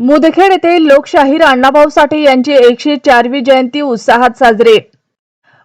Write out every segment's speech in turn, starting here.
मुदखेड येथे लोकशाहीर अण्णाभाऊ साठे यांची एकशे चारवी जयंती उत्साहात साजरी.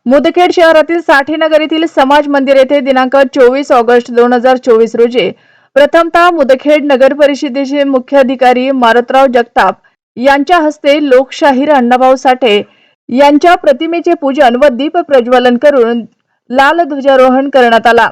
मुदखेड शहरातील साठेनगर येथील समाज मंदिर येथे दिनांक चोवीस ऑगस्ट दोन हजार चोवीस रोजी प्रथमतः मुदखेड नगर परिषदेचे मुख्याधिकारी मारुतराव जगताप यांच्या हस्ते लोकशाहीर अण्णाभाऊ साठे यांच्या प्रतिमेचे पूजन व दीप प्रज्वलन करून लाल ध्वजारोहण करण्यात आला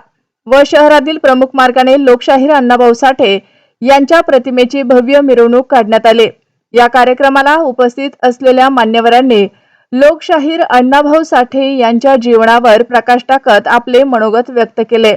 व शहरातील प्रमुख मार्गाने लोकशाहीर अण्णाभाऊ साठे यांच्या प्रतिमेची भव्य मिरवणूक काढण्यात आली. या कार्यक्रमाला उपस्थित असलेल्या मान्यवरांनी लोकशाहीर अण्णाभाऊ साठे यांच्या जीवनावर प्रकाश टाकत आपले मनोगत व्यक्त केले.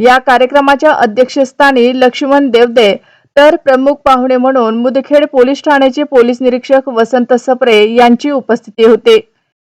या कार्यक्रमाच्या अध्यक्षस्थानी लक्ष्मण देवदे तर प्रमुख पाहुणे म्हणून मुदखेड पोलीस ठाण्याचे पोलीस निरीक्षक वसंत सप्रे यांची उपस्थिती होती.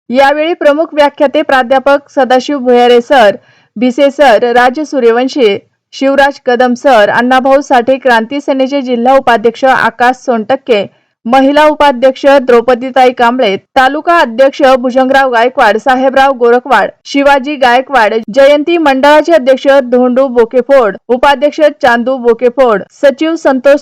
यावेळी प्रमुख व्याख्याते प्राध्यापक Sadashiv Bhuyare sir Bhise sir Raj Suryavanshi Shivraj Kadam sir Annabhau Sathe क्रांती सेनेचे जिल्हा उपाध्यक्ष आकाश सोनटक्के महिला उपाध्यक्ष द्रौपदीताई कांबळे तालुका अध्यक्ष भुजंगराव गायकवाड साहेबराव गोरखवाड शिवाजी गायकवाड जयंती मंडळाचे अध्यक्ष धोंडू बोकेफोड उपाध्यक्ष चांदू बोकेफोड सचिव संतोष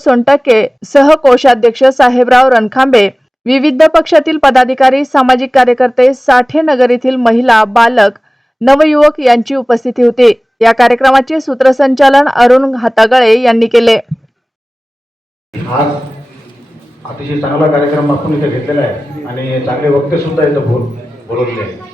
सोनटक्के सहकोषाध्यक्ष साहेबराव रणखांबे विविध पक्षातील पदाधिकारी सामाजिक कार्यकर्ते साठे नगर येथील महिला बालक नवयुवक यांची उपस्थिती होती. या कार्यक्रमाचे सूत्रसंचालन अरुण हातागळे यांनी केले. आज अतिशय चांगला कार्यक्रम आपण इथे घेतलेला आहे आणि चांगले वक्ते सुद्धा इथं बोल बोलवलेले आहे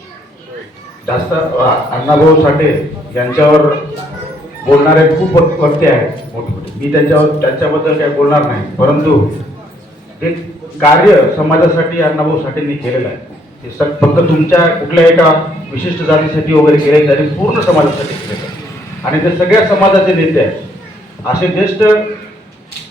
जास्त अण्णाभाऊ साठे यांच्यावर बोलणारे खूप वक्ते आहेत मोठमोठे. मी त्यांच्यावर त्यांच्याबद्दल काही बोलणार नाही. परंतु ते कार्य समाजासाठी अण्णाभाऊ साठेंनी केलेलं आहे ते फक्त तुमच्या कुठल्या एका विशिष्ट जातीसाठी वगैरे केले त्यांनी पूर्ण समाजासाठी केलेलं आहे. आणि ते सगळ्या समाजाचे नेते आहेत. असे ज्येष्ठ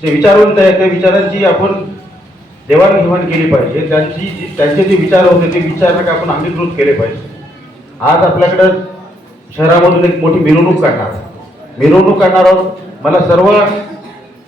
जे विचारवंत आहेत त्या विचारांची आपण देवाणघेवाण केली पाहिजे. त्यांची त्यांचे जे विचार होते ते विचार आपण अंगीकृत केले पाहिजे. आज आपल्याकडं शहरामधून एक मोठी मिरवणूक काढणार मिरवणूक काढणार आहोत. मला सर्व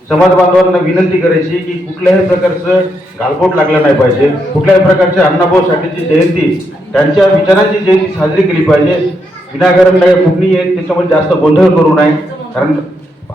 समाज बांधवांना विनंती करायची की कुठल्याही प्रकारचं गालबोट लागलं नाही पाहिजे. कुठल्याही प्रकारच्या अण्णाभाऊ साठेची जयंती त्यांच्या विचारांची जयंती साजरी केली पाहिजे. विनाकारण काही कुठली येईल त्याच्यामध्ये जास्त गोंधळ करू नये. कारण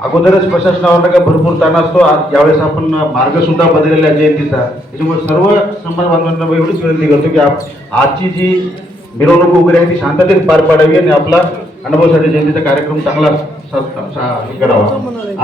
अगोदरच प्रशासनावर काय भरपूर ताण असतो. आज यावेळेस आपण मार्गसुद्धा बदललेला आहे जयंतीचा. त्याच्यामुळे सर्व समाज बांधवांना एवढीच विनंती करतो की आजची जी मिरवणूक वगैरे आहे ती शांततेत पार पाडावी आणि आपला अनुभवासाठी जयंतीचा कार्यक्रम चांगला हे करावा.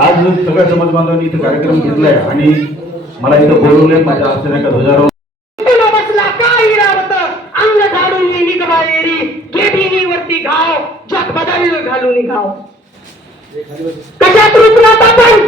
आज सगळ्या समाज बांधवांनी इथं कार्यक्रम घेतलाय आणि मला इथं बोलवलंय. माझ्या हस्ते नाही का ध्वजारोहण बदल घालून घाव कशात रुतलात आपण?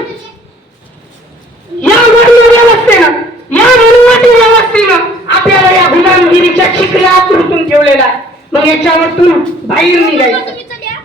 या वर्ण व्यवस्थेनं या वनवाटी व्यवस्थेनं आपल्याला या गुलामगिरीच्या शिकऱ्यात रुतून ठेवलेला आहे मग याच्यावरतून बाहेर निघायचं.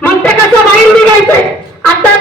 मग ते कसं बाहेर निघायचंय? आता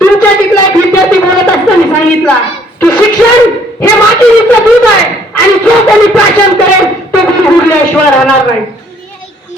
तुमच्या तिथला एक विद्यार्थी बोलत असताना सांगितला की शिक्षण हे मातीचं दूध आहे आणि जो कोणी प्राशन करेल तो गुरुहुरल्याशिवाय राहणार नाही.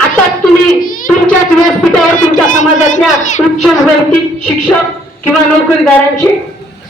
आता तुम्ही तुमच्याच व्यासपीठावर तुमच्या समाजातल्या उच्च वैयक्तिक शिक्षक किंवा नोकरीदारांशी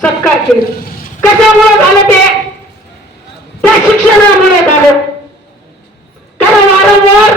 सत्कार केले. कशामुळे झालं ते? त्या शिक्षणामुळे झालं. कारण वारंवार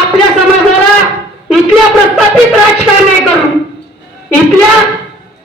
आपल्या समाजाला इथल्या प्रस्थापित राजकारणी करून इथल्या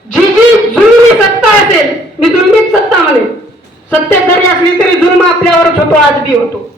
जी जी जुलमी सत्ता असेल मी जुलमीच सत्ता म्हणेन. सत्तेत जरी असली तरी जुलम आपल्यावरच होतो आज बी होतो.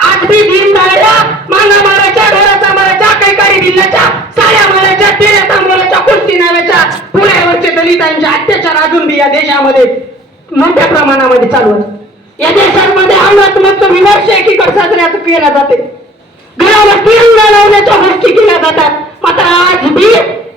आज बी दिन झालेल्या माना घराचा डोळ्याचा काही काही दिल्याच्या साऱ्या माराच्या तेऱ्याचा मोलाच्या कुस्ती नाव्याच्या पुण्यावरचे दलितांचे अत्याचार अजून बी या देशामध्ये मोठ्या प्रमाणामध्ये चालू आहेत. या देशांमध्ये अनात्मक विमर्श एकीकडे साजऱ्या केला जाते. घराला तिरंगा लावण्याच्या गोष्टी केल्या जातात. मात्र आज बी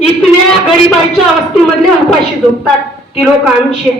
इथल्या गरीबाईच्या वस्तीमधल्या उपाशी झोपतात ती लोक आमची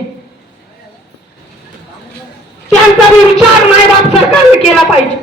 त्यांचा विचार मायबाप सरकारने केला पाहिजे.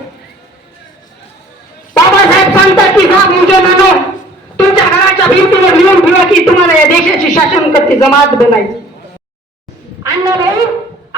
सांगता की जा मुजनानो तुमच्या घराच्या भिंतीवर लिहून ठेवा की तुम्हाला या देशाची शासन करते जमात बनायची. अण्णाभाऊ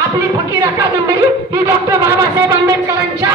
आपली फकीरा कादंबरी ही डॉक्टर बाबा आंबेडकरांच्या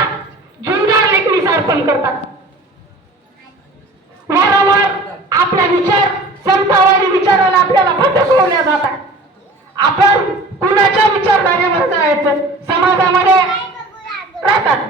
जुंजार लेखणीस अर्पण करतात वारंवार आपला विचार समतावादी विचाराला आपल्याला फटकवल्या जातात आपण कुणाच्या विचारधारेवर जायचं समाजामध्ये राहतात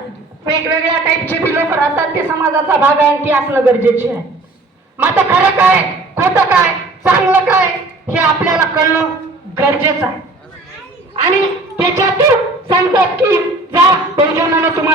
वेगवेगळ्या टाईपचे बी लोक राहतात ते समाजाचा भाग आहे आणि ते असणं गरजेचे आहे. मात्र खरं काय खोटं काय चांगलं काय हे आपल्याला कळणं गरजेचं आहे. आणि त्याच्यातून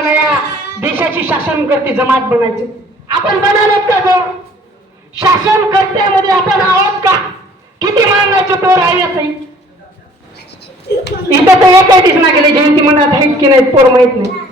या देशाची शासनकर्ती जमात बनायची. आपण बनालोत का गो? शासनकर्त्यामध्ये आपण आहोत का? किती मानाचे तोर आहे असं इथं तर एकही दिसना गेले जयंती मनात आहेत की नाही पोर माहीत नाही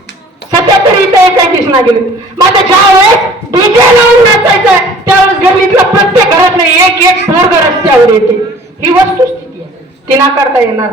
सध्या तरी इथं एकही दिसना गेले. माझं ज्या वेळेस डीजे लावून नाचायचं त्यावेळेस गल्लीतलं प्रत्येक घरातलं एक एक पोरग रस्त्यावर येते. ही वस्तुस्थिती आहे. ती नाकारता येणार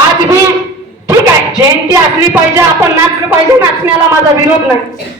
आज भी ठीक आहे जयंती असली पाहिजे आपण नाचलं पाहिजे नाचण्याला माझा विरोध नाही.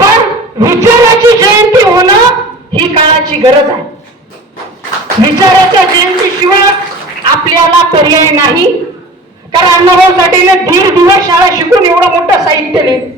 पण विचाराची जयंती होणं ही काळाची गरज आहे. विचाराच्या जयंतीशिवाय आपल्याला पर्याय नाही. कारण अण्णाभाऊ साठेने दीड दिवस शाळा शिकून एवढं मोठं साहित्य लिहिलं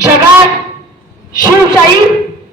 जगात शिवशाही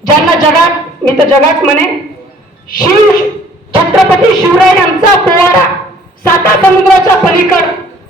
ज्यांना जगात मी तर जगात म्हणे शिव छत्रपती शिवराय यांचा पोवाडा साता समुद्राच्या पलीकड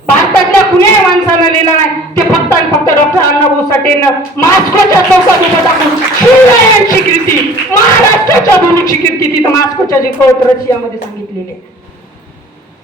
भारतातल्या कुण्याही माणसानं लिहिला नाही. ते फक्त आणि फक्त डॉक्टर अण्णाभाऊ साठेनं मास्कोच्या चौकात उभं टाकून शिवरायांची कीर्ती महाराष्ट्राच्या दोन्हीची कीर्ती तिथं मास्कोच्या जे कळत रशियामध्ये सांगितलेली. आहे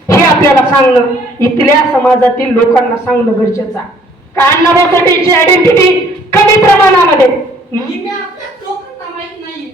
हे आपल्याला सांगणं इथल्या समाजातील लोकांना सांगणं गरजेचं आहे. का अण्णाभाऊ साठेची आयडेंटिटी कमी प्रमाणामध्ये. आपल्याच लोकांना माहीत नाही.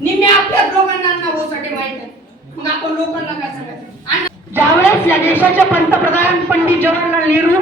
निम्म्या आपल्याच लोकांना अण्णाभाऊसाठी माहीत आहे मग आपण लोकांना काय सांगायचं? अण्णा ज्यावेळेस या देशाचे पंतप्रधान पंडित जवाहरलाल नेहरू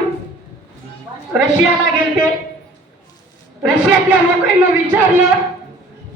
रशियाला गेलते रशियातल्या लोकांना विचारलं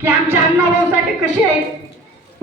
की आमच्या अण्णाभाऊ साठे कसे आहेत?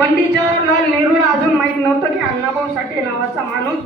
पंडित जवाहरलाल नेहरूला अजून माहीत नव्हतं की अण्णाभाऊ साठे नावाचा माणूस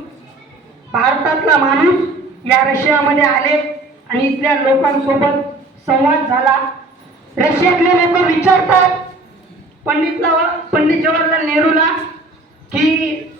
भारतातला माणूस या रशियामध्ये आले आणि इथल्या लोकांसोबत संवाद झाला. रशियातले लोक विचारतात पंडितला पंडित जवाहरलाल नेहरूला की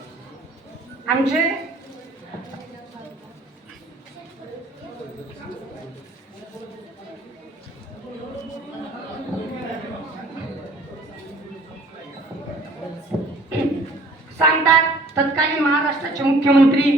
आमचे तत्कालीन महाराष्ट्राचे मुख्यमंत्री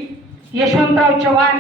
यशवंतराव चव्हाण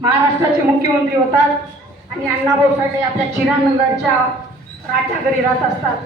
महाराष्ट्राचे मुख्यमंत्री होतात आणि अण्णाभाऊ साठे आपल्या चिरानगरच्या राजा घरी राहत असतात.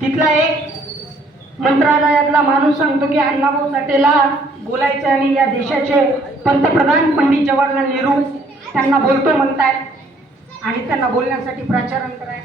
तिथला एक मंत्रालयातला माणूस सांगतो की अण्णाभाऊ साठेला बोलायचं आणि या देशाचे पंतप्रधान पंडित जवाहरलाल नेहरू त्यांना बोलतो म्हणताय आणि त्यांना बोलण्यासाठी प्राचारण कराय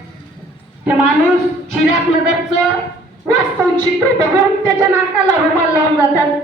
ते माणूस चिराक नगरचं वास्तव चित्र बघून त्याच्या नाकाला रुमाल लावून जातात.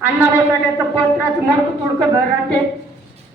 अण्णाभाऊ साठेचं पत्राचं मोठं तुडकं घर राहते.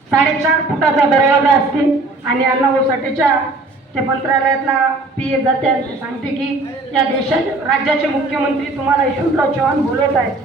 साडेचार फुटाचा दरवाजा असते आणि अण्णाभाऊ साठेच्या त्या मंत्रालयातला पी ए जाते आणि ते सांगते की या देशात राज्याचे मुख्यमंत्री तुम्हाला यशवंतराव चव्हाण बोलवत आहेत.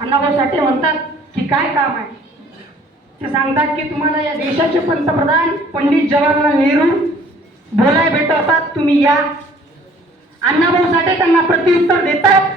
अण्णाभाऊ साठे म्हणतात की काय काम आहे? ते सांगतात की तुम्हाला या देशाचे पंतप्रधान पंडित जवाहरलाल नेहरू बोलाय भेटवतात तुम्ही या. अण्णाभाऊ साठे त्यांना प्रत्युत्तर देतात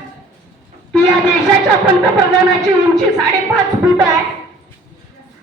की या देशाच्या पंतप्रधानाची उंची साडेपाच फूट आहे.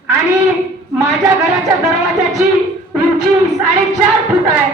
आणि माझ्या घराच्या दरवाजाची उंची साडेचार फूट आहे.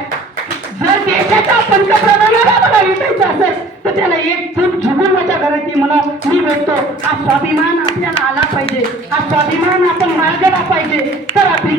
जर देशाच्या पंतप्रधानाला मला भेटायचं असेल तर त्याला एक फूट झुकून माझ्या घरात मला मी भेटतो. हा स्वाभिमान आपल्याला आला पाहिजे. हा स्वाभिमान आपण बाळगला पाहिजे. तर आपली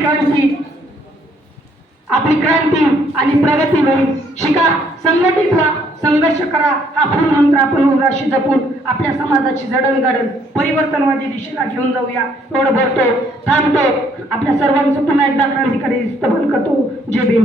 आपली क्रांती आणि प्रगती होईल. शिका संघटित व्हा संघर्ष करा. हा फुल मंत्र आपण उराशी जपून आपल्या समाजाची जडणघडण परिवर्तनवादी दिशेला घेऊन जाऊया. एवढं भरतो थांबतो. आपल्या सर्वांचं पुन्हा एकदा क्रांतिकारी स्तवन करतो. जय भीम.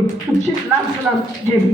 लाल सलाम जय भीम.